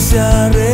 se arregla.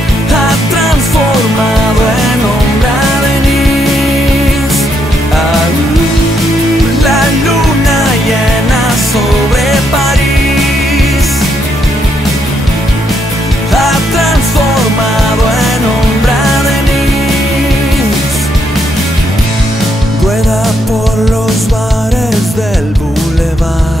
Por los bares del boulevard.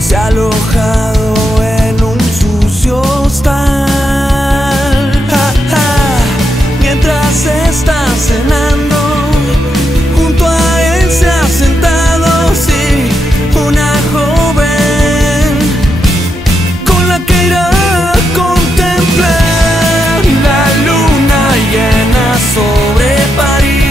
Se ha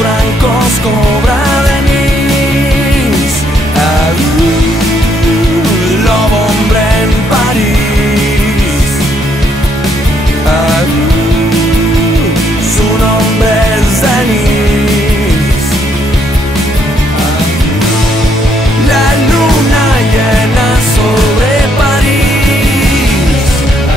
francos cobrar.